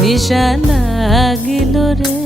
নিশা লাগিল রে।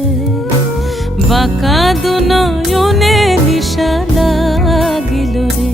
বাঁকা দুনয়নে নিশা লাগিল রে।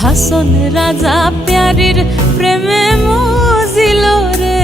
হাসন রাজা প্যারির প্রেমে মজিল রে।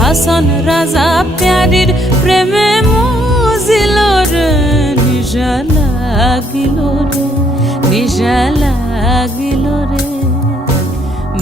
হাসন রাজা প্যারির প্রেমে মজিল রে। নিশা লাগিল রে নিশা লাগিল রে।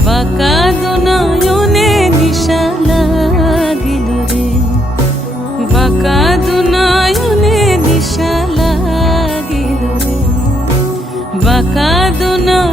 বাঁকা নিশা vacado não